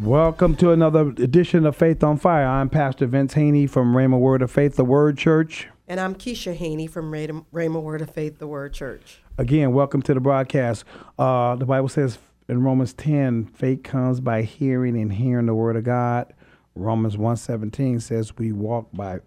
Welcome to another edition of Faith on Fire. I'm Pastor Vince Haynie from Rhema Word of Faith, the Word Church. And I'm Keisha Haynie from Rhema Word of Faith, the Word Church. Again, welcome to the broadcast. Uh, the Bible says in Romans 10, faith comes by hearing and hearing the Word of God. Romans 1.17 says we walk by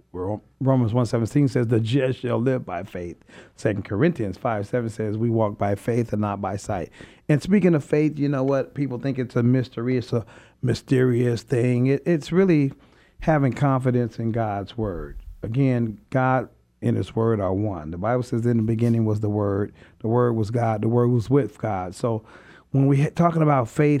Romans 1.17 says the just shall live by faith. Second Corinthians 5 7 says we walk by faith and not by sight. And speaking of faith, you know what? People think it's a mystery, it's a mysterious thing. It, it's really having confidence in God's word. Again, God and his word are one. The Bible says in the beginning was the word, the word was God, the word was with God. So when we're talking about faith,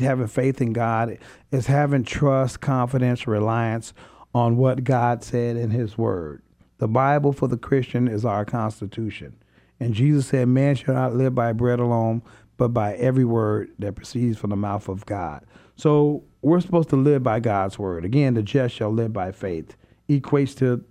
having faith in God, is having trust, confidence, reliance on what God said in His Word. The Bible for the Christian is our constitution. And Jesus said, Man shall not live by bread alone, but by every word that proceeds from the mouth of God. So we're supposed to live by God's word. Again, the just shall live by faith. Equates to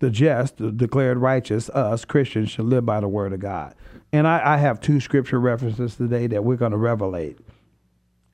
the just, the declared righteous, us Christians should live by the word of God. And I, I have two scripture references today that we're going to revelate.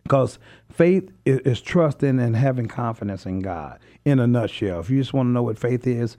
Because faith is, is, trusting and having confidence in God in a nutshell. If you just want to know what faith is,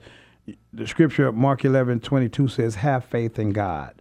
the scripture, Mark 11, 22 says, have faith in God.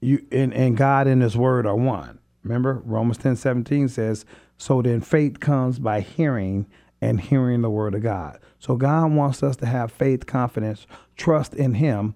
You and, and God and his word are one. Remember, Romans 10, 17 says, so then faith comes by hearing and hearing the word of God. So God wants us to have faith, confidence, trust in him,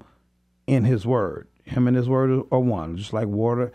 in his word. Him and his word are one, just like water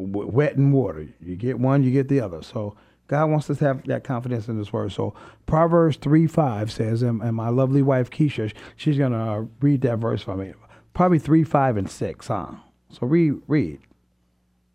wet and water. You get one, you get the other. So God wants us to have that confidence in His Word. So Proverbs 3 5 says, and, and my lovely wife Keisha, she's going to read that verse for me. Proverbs 3, 5, and 6, huh? So read, read.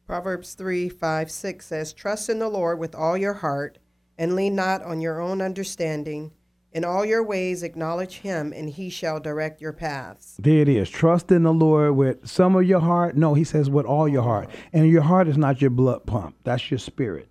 Proverbs 3 5, 6 says, Trust in the Lord with all your heart, and lean not on your own understanding. In all your ways acknowledge him, and he shall direct your paths. There it is. Trust in the Lord with some of your heart. No, he says with all your heart. And your heart is not your blood pump, that's your spirit.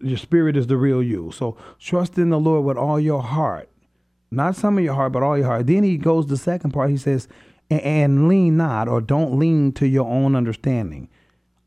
Your spirit is the real you. So trust in the Lord with all your heart. Not some of your heart, but all your heart. Then he goes the second part. He says, and lean not or don't lean to your own understanding.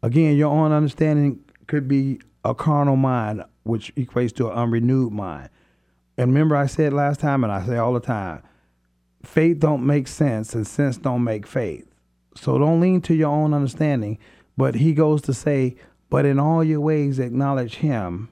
Again, your own understanding could be a carnal mind, which equates to an unrenewed mind. And remember, I said last time, and I say all the time, faith don't make sense, and sense don't make faith. So don't lean to your own understanding. But he goes to say, but in all your ways acknowledge him.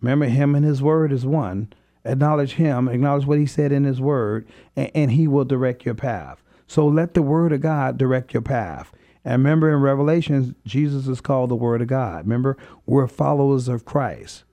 Remember, him and his word is one. Acknowledge him, acknowledge what he said in his word, and, and he will direct your path. So let the word of God direct your path. And remember in Revelations, Jesus is called the Word of God. Remember, we're followers of Christ.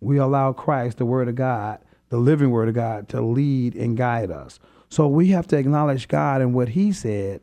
We allow Christ, the Word of God, the living word of God to lead and guide us. So we have to acknowledge God and what He said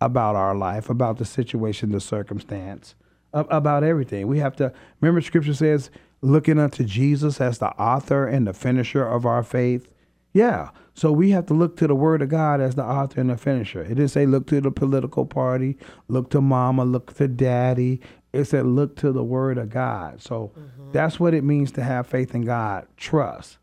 about our life, about the situation, the circumstance, about everything. We have to remember Scripture says, looking unto Jesus as the author and the finisher of our faith. Yeah. So we have to look to the word of God as the author and the finisher. It didn't say look to the political party, look to mama, look to daddy. It said look to the word of God. So mm-hmm. that's what it means to have faith in God. Trust.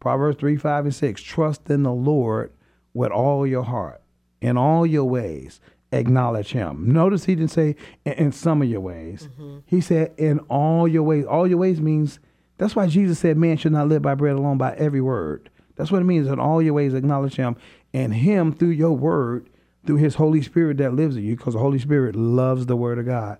Proverbs 3, 5, and 6. Trust in the Lord with all your heart, in all your ways. Acknowledge him. Notice he didn't say in, in some of your ways. Mm-hmm. He said in all your ways. All your ways means that's why Jesus said man should not live by bread alone, by every word. That's what it means. In all your ways, acknowledge him and him through your word, through his Holy Spirit that lives in you, because the Holy Spirit loves the word of God.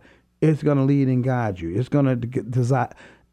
It's going to lead and guide you. It's going to desire.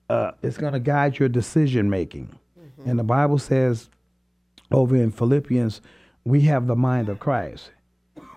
Uh, it's going to guide your decision making. Mm-hmm. And the Bible says over in Philippians, we have the mind of Christ.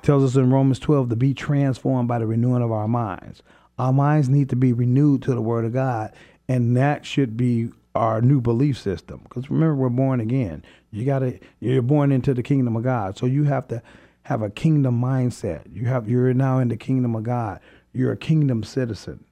Tells us in Romans 12 to be transformed by the renewing of our minds. Our minds need to be renewed to the Word of God, and that should be our new belief system. Because remember, we're born again. You got to you're born into the kingdom of God, so you have to have a kingdom mindset. You have you're now in the kingdom of God. You're a kingdom citizen.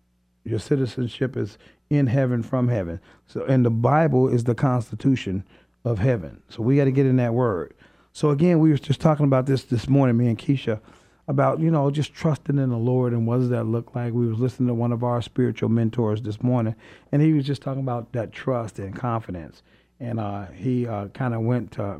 Your citizenship is in heaven from heaven. So and the Bible is the constitution of heaven. So we got to get in that word. So again, we were just talking about this this morning, me and Keisha, about you know just trusting in the Lord and what does that look like. We was listening to one of our spiritual mentors this morning, and he was just talking about that trust and confidence. And uh, he uh, kind of went to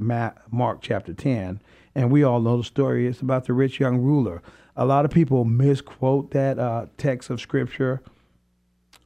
Mark chapter ten, and we all know the story. It's about the rich young ruler. A lot of people misquote that uh, text of scripture.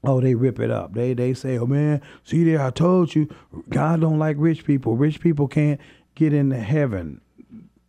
Oh, they rip it up. They they say, "Oh man, see there, I told you, God don't like rich people. Rich people can't get into heaven."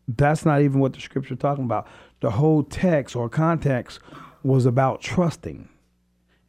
That's not even what the scripture talking about. The whole text or context was about trusting,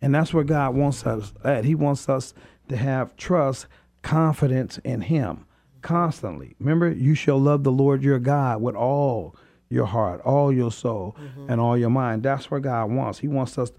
and that's where God wants us at. He wants us to have trust, confidence in Him constantly. Remember, you shall love the Lord your God with all your heart, all your soul, mm-hmm. and all your mind. That's where God wants. He wants us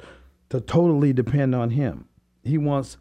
to totally depend on Him. He wants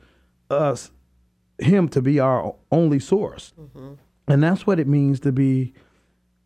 us, Him, to be our only source. Mm-hmm. And that's what it means to be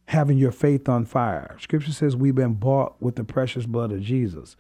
having your faith on fire. Scripture says we've been bought with the precious blood of Jesus.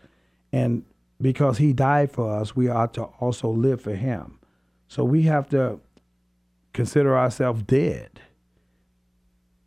And because He died for us, we ought to also live for Him. So we have to consider ourselves dead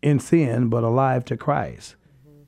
in sin, but alive to Christ. Mm-hmm.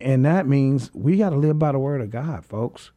And that means we got to live by the word of God, folks.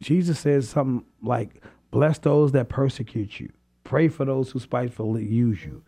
Jesus says something like, Bless those that persecute you, pray for those who spitefully use you.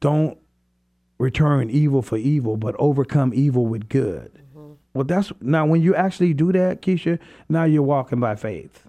Don't return evil for evil, but overcome evil with good. Mm-hmm. Well, that's now when you actually do that, Keisha, now you're walking by faith.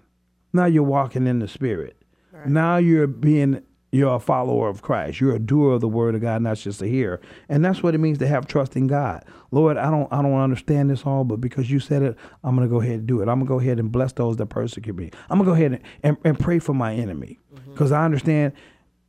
Now you're walking in the spirit. Right. Now you're being you're a follower of Christ. You're a doer of the word of God, not just a hearer. And that's what it means to have trust in God. Lord, I don't I don't understand this all, but because you said it, I'm gonna go ahead and do it. I'm gonna go ahead and bless those that persecute me. I'm gonna go ahead and, and, and pray for my enemy. Because mm-hmm. I understand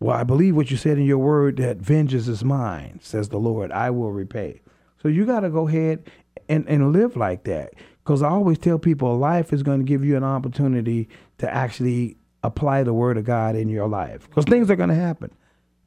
well, I believe what you said in your word that vengeance is mine, says the Lord. I will repay. So you gotta go ahead and, and live like that. Because I always tell people life is going to give you an opportunity to actually apply the word of God in your life because things are going to happen.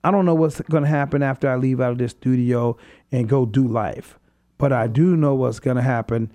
I don't know what's going to happen after I leave out of this studio and go do life, but I do know what's going to happen.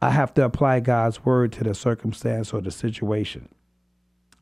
I have to apply God's word to the circumstance or the situation.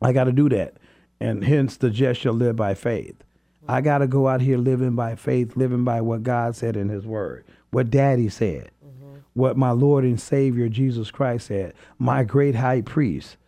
I got to do that. And hence the just shall live by faith. I got to go out here living by faith, living by what God said in his word, what daddy said, mm-hmm. what my Lord and Savior Jesus Christ said, my great high priest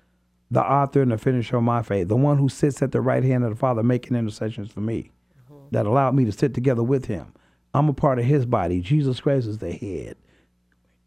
the author and the finisher of my faith, the one who sits at the right hand of the Father making intercessions for me, mm-hmm. that allowed me to sit together with him. I'm a part of his body. Jesus Christ is the head.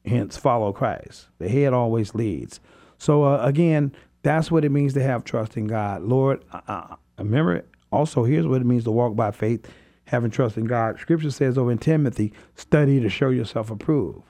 Hence, follow Christ. The head always leads. So, uh, again, that's what it means to have trust in God. Lord, uh, remember, also, here's what it means to walk by faith, having trust in God. Scripture says over in Timothy, study to show yourself approved.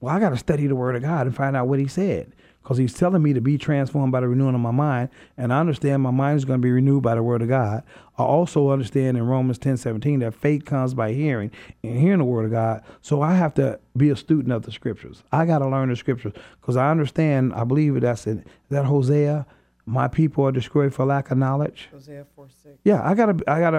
Well, I got to study the Word of God and find out what He said because he's telling me to be transformed by the renewing of my mind. And I understand my mind is going to be renewed by the word of God. I also understand in Romans 10 17 that faith comes by hearing and hearing the word of God. So I have to be a student of the scriptures. I got to learn the scriptures because I understand, I believe that's in that Hosea. My people are destroyed for lack of knowledge. Hosea 4 6. Yeah, I gotta, I gotta,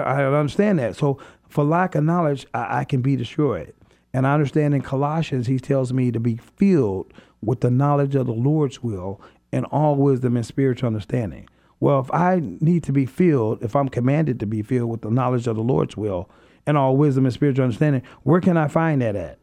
I understand that. So for lack of knowledge, I, I can be destroyed. And I understand in Colossians, he tells me to be filled with the knowledge of the Lord's will and all wisdom and spiritual understanding. Well, if I need to be filled, if I'm commanded to be filled with the knowledge of the Lord's will and all wisdom and spiritual understanding, where can I find that at?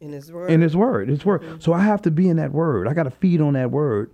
In His Word. In His Word. His Word. Mm-hmm. So I have to be in that Word. I got to feed on that Word.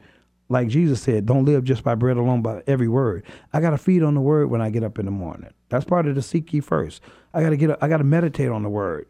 Like Jesus said, don't live just by bread alone, by every word. I got to feed on the Word when I get up in the morning. That's part of the seek ye first. I got to get. I got to meditate on the Word.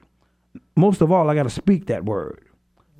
Most of all, I got to speak that Word.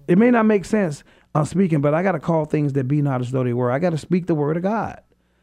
It may not make sense I'm speaking, but I got to call things that be not as though they were. I got to speak the word of God.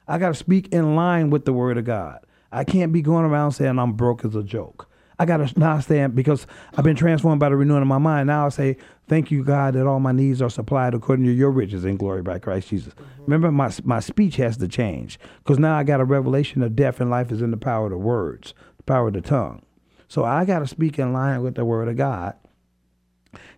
I got to speak in line with the word of God. I can't be going around saying I'm broke as a joke. I got to now stand because I've been transformed by the renewing of my mind. Now I say, thank you, God, that all my needs are supplied according to your riches in glory by Christ Jesus. Mm-hmm. Remember, my, my speech has to change because now I got a revelation of death and life is in the power of the words, the power of the tongue. So I got to speak in line with the word of God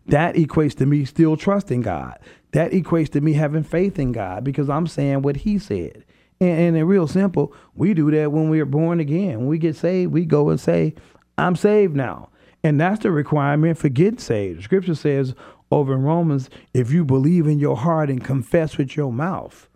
that equates to me still trusting God. That equates to me having faith in God because I'm saying what He said. And, and it's real simple. We do that when we are born again. When we get saved, we go and say, I'm saved now. And that's the requirement for getting saved. Scripture says over in Romans, if you believe in your heart and confess with your mouth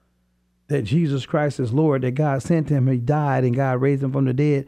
that Jesus Christ is Lord, that God sent him, he died, and God raised him from the dead,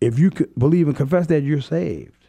if you believe and confess that, you're saved.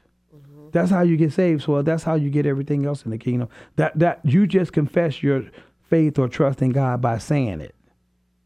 That's how you get saved. So that's how you get everything else in the kingdom. That that you just confess your faith or trust in God by saying it.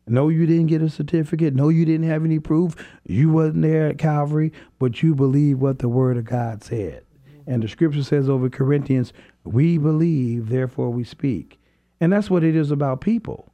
No, you didn't get a certificate. No, you didn't have any proof. You wasn't there at Calvary, but you believe what the Word of God said. And the Scripture says over Corinthians, we believe, therefore we speak. And that's what it is about people.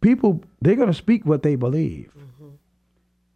People, they're going to speak what they believe. Mm-hmm.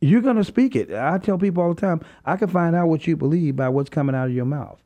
You're going to speak it. I tell people all the time, I can find out what you believe by what's coming out of your mouth.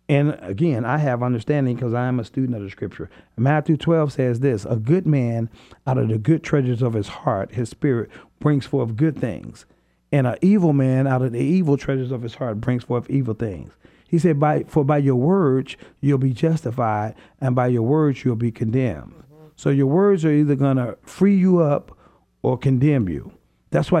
And again, I have understanding because I am a student of the scripture. Matthew 12 says this A good man out of the good treasures of his heart, his spirit, brings forth good things. And an evil man out of the evil treasures of his heart brings forth evil things. He said, by, For by your words you'll be justified, and by your words you'll be condemned. Mm-hmm. So your words are either going to free you up or condemn you. That's why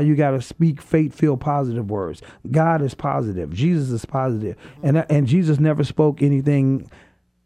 you got to speak faith-filled positive words. God is positive. Jesus is positive. Mm-hmm. And and Jesus never spoke anything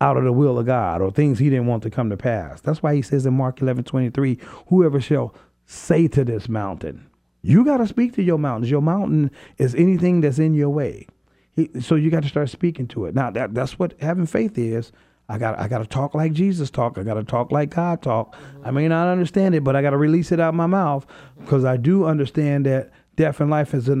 out of the will of God or things he didn't want to come to pass. That's why he says in Mark 11, 23, whoever shall say to this mountain, you got to speak to your mountains. Your mountain is anything that's in your way. He, so you got to start speaking to it. Now that that's what having faith is. I got I got to talk like Jesus talk. I got to talk like God talk. I may not understand it, but I got to release it out my mouth because I do understand that death and life is in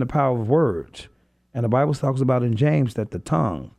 the power of words. And the Bible talks about in James that the tongue,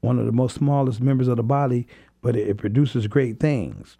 one of the most smallest members of the body, but it, it produces great things.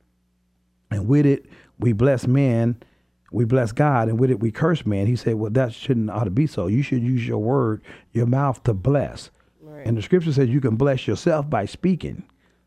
And with it, we bless men, we bless God, and with it, we curse men. He said, Well, that shouldn't ought to be so. You should use your word, your mouth to bless. Right. And the scripture says you can bless yourself by speaking.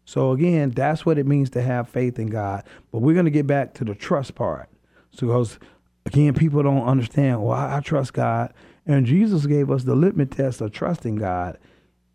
So again, that's what it means to have faith in God. But we're going to get back to the trust part. So because again, people don't understand, well, I, trust God. And Jesus gave us the litmus test of trusting God.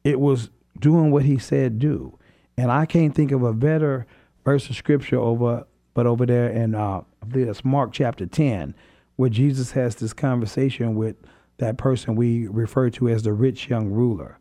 It was doing what he said do. And I can't think of a better verse of scripture over but over there in uh, I believe it's Mark chapter 10, where Jesus has this conversation with that person we refer to as the rich young ruler.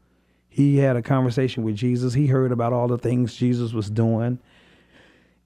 He had a conversation with Jesus. He heard about all the things Jesus was doing.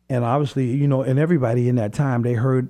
And obviously, you know, and everybody in that time, they heard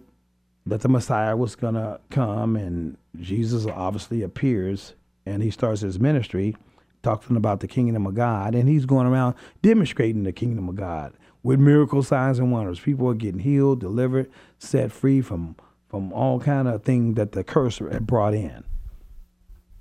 that the Messiah was going to come, and Jesus obviously appears and he starts his ministry talking about the kingdom of God. And he's going around demonstrating the kingdom of God with miracle signs and wonders. People are getting healed, delivered, set free from, from all kind of things that the curse had brought in.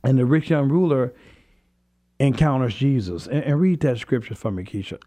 And the rich young ruler, encounters Jesus. And, and read that scripture for me, Keisha.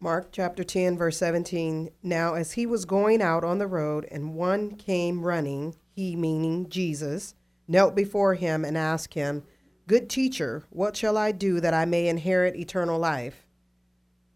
Mark chapter 10, verse 17. Now, as he was going out on the road, and one came running, he meaning Jesus, knelt before him and asked him, Good teacher, what shall I do that I may inherit eternal life?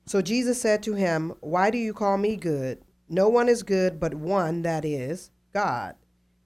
So Jesus said to him, Why do you call me good? No one is good but one, that is, God.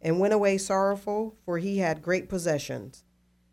and went away sorrowful, for he had great possessions.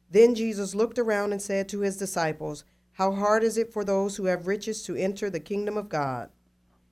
Then Jesus looked around and said to his disciples, How hard is it for those who have riches to enter the kingdom of God?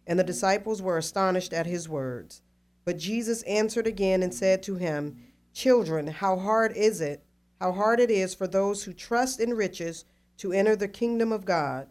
And the disciples were astonished at his words. But Jesus answered again and said to him, Children, how hard is it, how hard it is for those who trust in riches to enter the kingdom of God.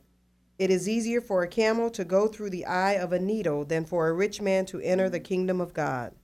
It is easier for a camel to go through the eye of a needle than for a rich man to enter the kingdom of God.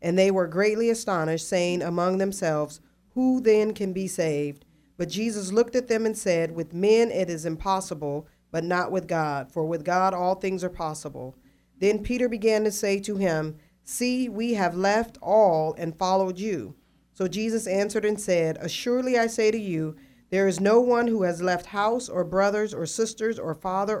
And they were greatly astonished, saying among themselves, Who then can be saved? But Jesus looked at them and said, With men it is impossible, but not with God, for with God all things are possible. Then Peter began to say to him, See, we have left all and followed you. So Jesus answered and said, Assuredly I say to you, there is no one who has left house or brothers or sisters or father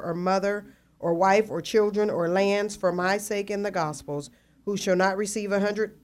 or mother or wife or children or lands for my sake in the gospels who shall not receive a hundred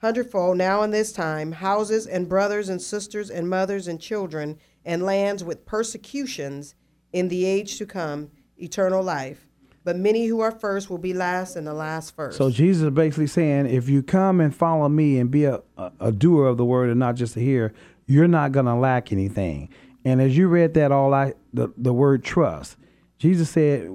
hundredfold now in this time, houses and brothers and sisters and mothers and children, and lands with persecutions in the age to come, eternal life. But many who are first will be last, and the last first. So Jesus is basically saying, if you come and follow me and be a, a, a doer of the word and not just a hearer, you're not gonna lack anything. And as you read that, all I the, the word trust, Jesus said,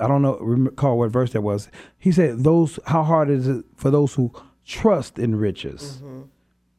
I don't know recall what verse that was. He said, "Those how hard is it for those who trust in riches." Mm-hmm.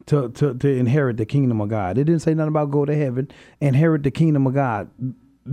To, to, to inherit the kingdom of God. It didn't say nothing about go to heaven, inherit the kingdom of God,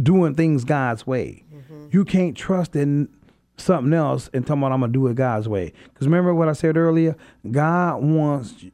doing things God's way. Mm-hmm. You can't trust in something else and tell talking about I'm gonna do it God's way. Because remember what I said earlier? God wants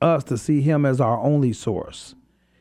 us to see him as our only source.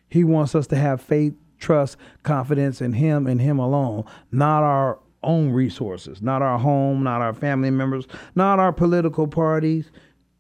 He wants us to have faith, trust, confidence in him and him alone, not our own resources, not our home, not our family members, not our political parties,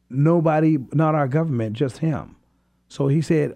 nobody, not our government, just him. So he said,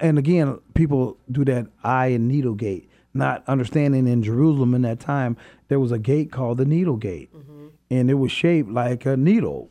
and again, people do that eye and needle gate, not understanding in Jerusalem in that time, there was a gate called the needle gate, mm-hmm. and it was shaped like a needle.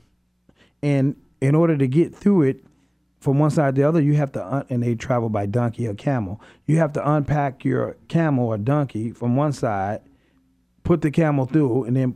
And in order to get through it from one side to the other, you have to, un- and they travel by donkey or camel, you have to unpack your camel or donkey from one side, put the camel through, and then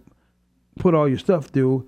put all your stuff through,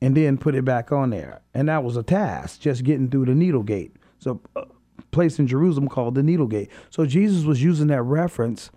and then put it back on there. And that was a task, just getting through the needle gate. So, a place in Jerusalem called the needle gate. So Jesus was using that reference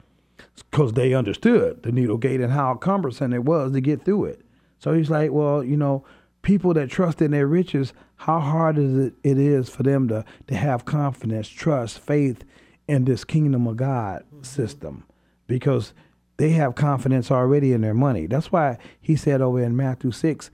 because they understood the needle gate and how cumbersome it was to get through it. So he's like, well, you know, people that trust in their riches, how hard is it, it is for them to, to have confidence, trust, faith in this kingdom of God mm-hmm. system because they have confidence already in their money. That's why he said over in Matthew 6,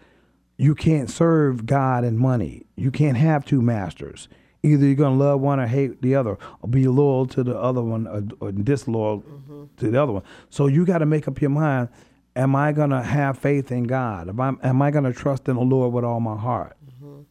you can't serve God and money. You can't have two masters. Either you're going to love one or hate the other, or be loyal to the other one or, or disloyal mm-hmm. to the other one. So you got to make up your mind am I going to have faith in God? Am I, am I going to trust in the Lord with all my heart? Mm-hmm.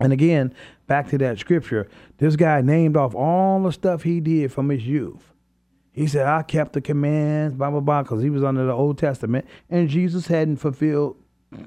And again, back to that scripture, this guy named off all the stuff he did from his youth. He said, I kept the commands, blah, blah, blah, because he was under the Old Testament, and Jesus hadn't fulfilled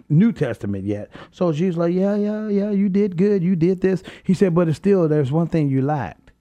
New Testament yet. So Jesus like, yeah, yeah, yeah, you did good, you did this. He said, but it's still, there's one thing you lacked.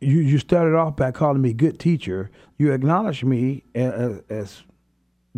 You, you started off by calling me good teacher. You acknowledged me as, as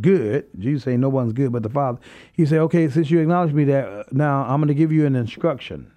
good. Jesus say no one's good but the Father. He said, okay, since you acknowledge me that, uh, now I'm going to give you an instruction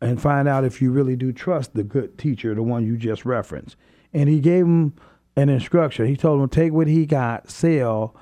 and find out if you really do trust the good teacher, the one you just referenced. And he gave him an instruction. He told him, take what he got, sell,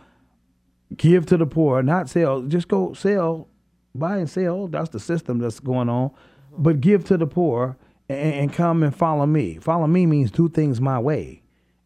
give to the poor, not sell, just go sell, buy and sell. That's the system that's going on. But give to the poor and, and come and follow me. Follow me means do things my way.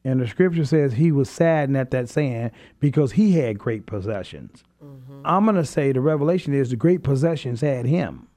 And the scripture says he was saddened at that saying because he had great possessions. Mm-hmm. I'm going to say the revelation is the great possessions had him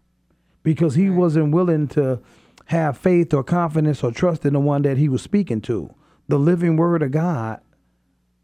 because he wasn't willing to have faith or confidence or trust in the one that he was speaking to. The living word of God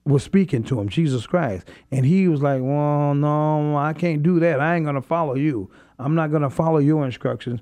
was speaking to him, Jesus Christ. And he was like, Well, no, I can't do that. I ain't going to follow you. I'm not going to follow your instructions.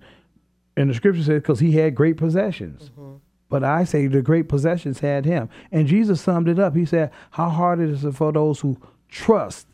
And the scripture says, because he had great possessions. Mm-hmm. But I say the great possessions had him. And Jesus summed it up. He said, How hard it is for those who trust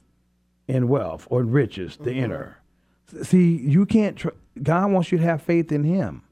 in wealth or in riches to mm-hmm. enter. See, you can't, tr- God wants you to have faith in him.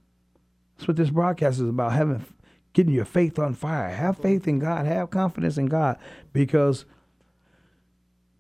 That's what this broadcast is about having, getting your faith on fire. Have mm-hmm. faith in God, have confidence in God because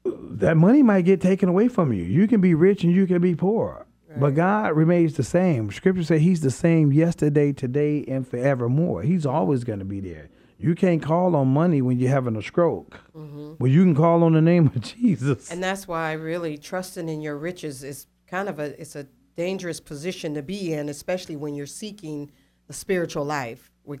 that money might get taken away from you. You can be rich and you can be poor. But mm. God remains the same. Scripture says He's the same yesterday, today, and forevermore. He's always going to be there. You can't call on money when you're having a stroke. Mm-hmm. Well, you can call on the name of Jesus. And that's why really trusting in your riches is kind of a it's a dangerous position to be in, especially when you're seeking the spiritual life with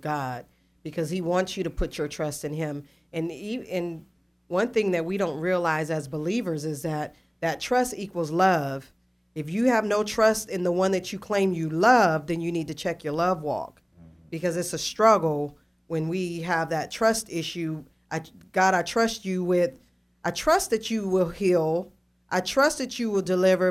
God, because He wants you to put your trust in Him. And e- and one thing that we don't realize as believers is that that trust equals love. If you have no trust in the one that you claim you love, then you need to check your love walk, because it's a struggle when we have that trust issue. I, God, I trust you with, I trust that you will heal. I trust that you will deliver,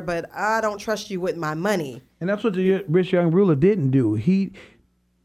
but I don't trust you with my money. And that's what the rich young ruler didn't do. He,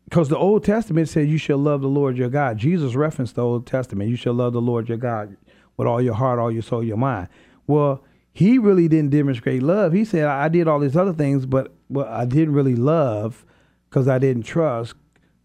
because the Old Testament said you shall love the Lord your God. Jesus referenced the Old Testament. You shall love the Lord your God with all your heart, all your soul, your mind. Well, he really didn't demonstrate love. He said, I did all these other things, but well, I didn't really love because I didn't trust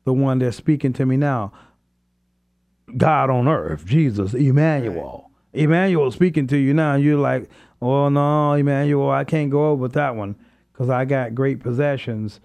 the one that's speaking to me now. God on earth, Jesus, Emmanuel. Emmanuel speaking to you now, and you're like, oh no, Emmanuel, I can't go over with that one because I got great possessions.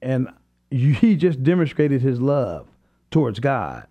And you, he just demonstrated his love towards God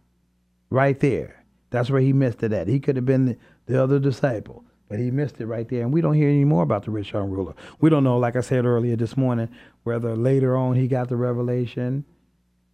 right there. That's where he missed it at. He could have been the, the other disciple, but he missed it right there. And we don't hear any more about the rich young ruler. We don't know, like I said earlier this morning, whether later on he got the revelation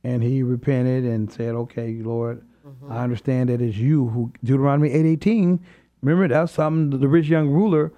and he repented and said, okay, Lord, mm-hmm. I understand that it's you who, Deuteronomy 8.18, remember that's something the rich young ruler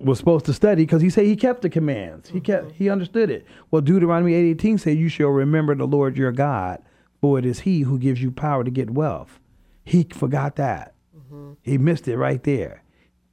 was supposed to study because he said he kept the commands. He kept mm-hmm. he understood it. Well, Deuteronomy 8:18 said, "You shall remember the Lord your God, for it is He who gives you power to get wealth." He forgot that. Mm-hmm. He missed it right there.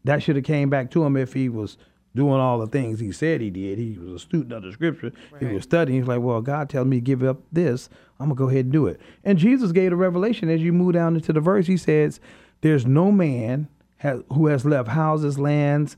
That should have came back to him if he was doing all the things he said he did. He was a student of the Scripture. He was studying. He's like, "Well, God tells me to give up this. I'm gonna go ahead and do it." And Jesus gave a revelation as you move down into the verse. He says, "There's no man has, who has left houses, lands."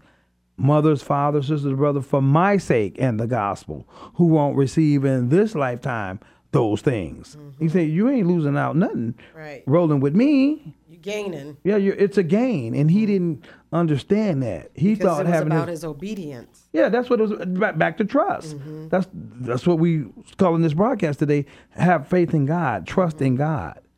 mothers, fathers, sisters, brothers, for my sake and the gospel, who won't receive in this lifetime those things. Mm-hmm. He said, You ain't losing out nothing. Right. Rolling with me. You gaining Yeah, it's a gain. And he mm-hmm. didn't understand that. He because thought it was having about this, his obedience. Yeah, that's what it was back, back to trust. Mm-hmm. That's that's what we calling this broadcast today. Have faith in God, trust in mm-hmm. God.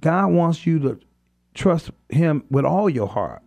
God wants you to trust him with all your heart.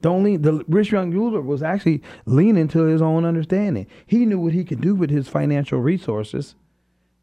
Don't lean. The rich young ruler was actually leaning to his own understanding. He knew what he could do with his financial resources,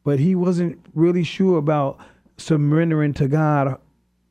but he wasn't really sure about surrendering to God,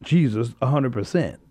Jesus, hundred percent.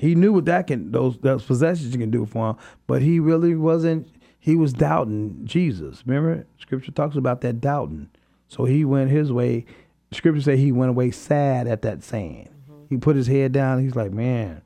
He knew what that can those those possessions can do for him, but he really wasn't. He was doubting Jesus. Remember, Scripture talks about that doubting. So he went his way. Scripture say he went away sad at that saying. Mm-hmm. He put his head down. He's like, man.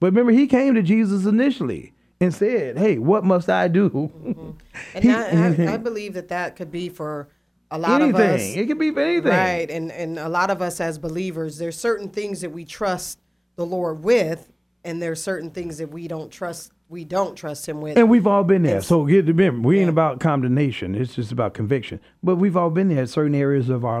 But remember, he came to Jesus initially and said, "Hey, what must I do?" Mm-hmm. And He- I, I, I believe that that could be for a lot anything. of us. It could be for anything. Right, and and a lot of us as believers, there's certain things that we trust the Lord with, and there are certain things that we don't trust. We don't trust Him with. And we've all been there. It's- So get remember, we ain't about condemnation. It's just about conviction. But we've all been there in certain areas of our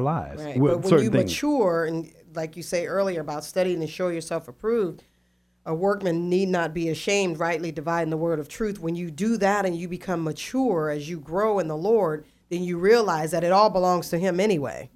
lives. Right. But when you things. mature, and like you say earlier about studying to show yourself approved, a workman need not be ashamed, rightly dividing the word of truth. When you do that and you become mature as you grow in the Lord, then you realize that it all belongs to Him anyway.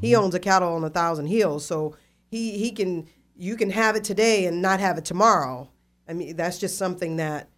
He Mm-hmm. owns a cattle on a thousand hills, so he he can you can have it today and not have it tomorrow. I mean, that's just something that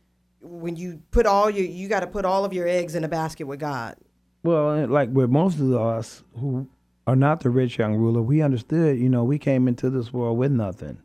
when you put all your you got to put all of your eggs in a basket with God. Well, like with most of us who are not the rich young ruler, we understood, you know, we came into this world with nothing.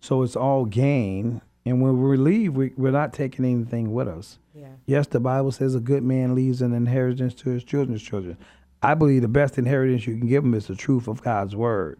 So it's all gain. And when we leave, we, we're not taking anything with us. Yeah. Yes, the Bible says a good man leaves an inheritance to his children's children. I believe the best inheritance you can give them is the truth of God's word.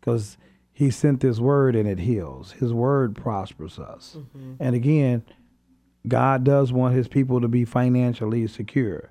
Because he sent this word and it heals. His word prospers us. Mm-hmm. And again, God does want his people to be financially secure.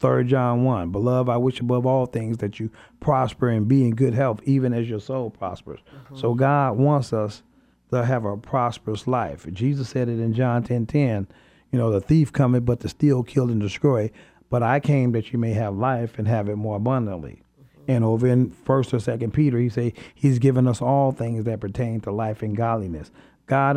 Third John 1, Beloved, I wish above all things that you prosper and be in good health, even as your soul prospers. Mm-hmm. So God wants us to have a prosperous life. Jesus said it in John 10 10, you know, the thief cometh but to steal, kill, and destroy. But I came that you may have life and have it more abundantly. And over in First or Second Peter, he say he's given us all things that pertain to life and godliness. God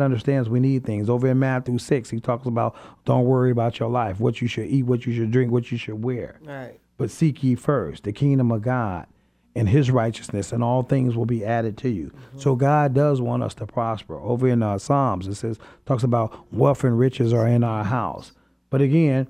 understands we need things. Over in Matthew six, he talks about don't worry about your life, what you should eat, what you should drink, what you should wear. Right. But seek ye first the kingdom of God and his righteousness, and all things will be added to you. So God does want us to prosper. Over in uh, Psalms, it says talks about wealth and riches are in our house. But again,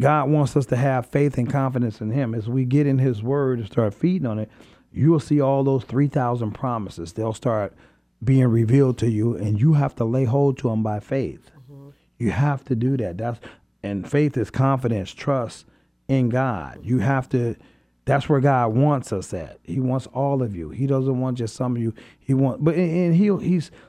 God wants us to have faith and confidence in Him. As we get in His Word and start feeding on it, you'll see all those 3,000 promises. They'll start being revealed to you, and you have to lay hold to them by faith. Mm-hmm. You have to do that. That's and faith is confidence, trust in God. You have to. That's where God wants us at. He wants all of you. He doesn't want just some of you. He wants, but and he he's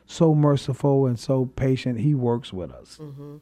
so merciful and so patient. He works with us. Mm-hmm.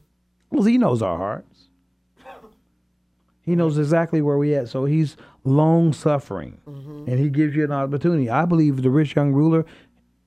Well, he knows our hearts. He knows exactly where we at. So he's long suffering, mm-hmm. and he gives you an opportunity. I believe the rich young ruler.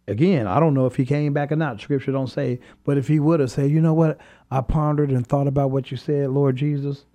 Again, I don't know if he came back or not. Scripture don't say, but if he would have said, you know what, I pondered and thought about what you said, Lord Jesus.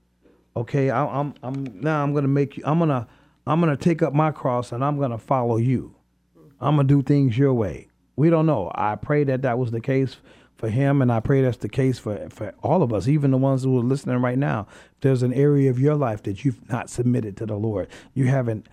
Okay, I, I'm I'm now I'm gonna make you. I'm gonna I'm gonna take up my cross and I'm gonna follow you. Mm-hmm. I'm gonna do things your way. We don't know. I pray that that was the case for him, and I pray that's the case for for all of us, even the ones who are listening right now. If there's an area of your life that you've not submitted to the Lord, you haven't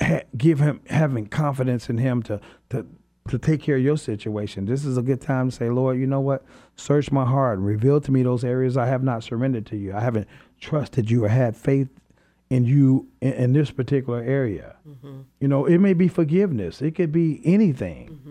ha- give him having confidence in him to to to take care of your situation. This is a good time to say, Lord, you know what? Search my heart, reveal to me those areas I have not surrendered to you. I haven't trusted you or had faith in you in, in this particular area. Mm-hmm. You know, it may be forgiveness. It could be anything. Mm-hmm.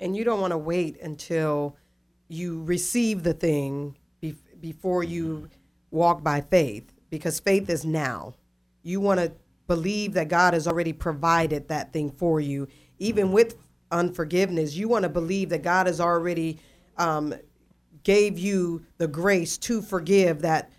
And you don't want to wait until you receive the thing be- before you walk by faith, because faith is now. You want to believe that God has already provided that thing for you, even with unforgiveness. You want to believe that God has already um, gave you the grace to forgive that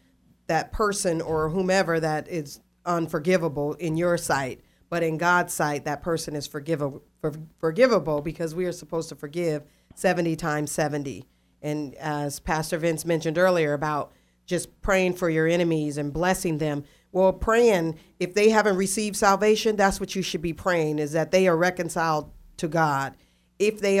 that person or whomever that is unforgivable in your sight, but in God's sight, that person is forgivable, for, forgivable because we are supposed to forgive 70 times 70. And as Pastor Vince mentioned earlier about just praying for your enemies and blessing them, well, praying, if they haven't received salvation, that's what you should be praying, is that they are reconciled to God. If they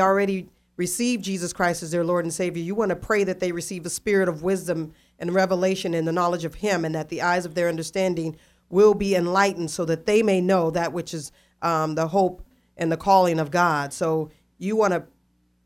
already received Jesus Christ as their Lord and Savior, you want to pray that they receive a spirit of wisdom and revelation and the knowledge of Him, and that the eyes of their understanding will be enlightened so that they may know that which is um, the hope and the calling of God. So you want to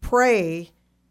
pray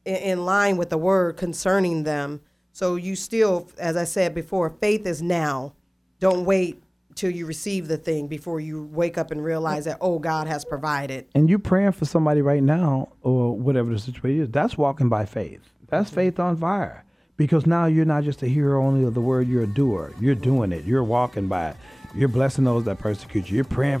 in, in line with the word concerning them. So you still, as I said before, faith is now. Don't wait till you receive the thing before you wake up and realize that oh God has provided. And you praying for somebody right now or whatever the situation is. That's walking by faith. That's mm-hmm. faith on fire. Because now you're not just a hearer only of the word, you're a doer. You're doing it. You're walking by it. You're blessing those that persecute you. You're praying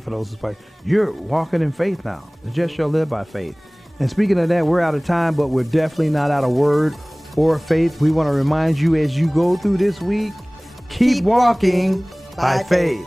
for those that You're walking in faith now. The just shall live by faith. And speaking of that, we're out of time, but we're definitely not out of word or faith. We want to remind you as you go through this week, keep, keep walking, walking by, faith.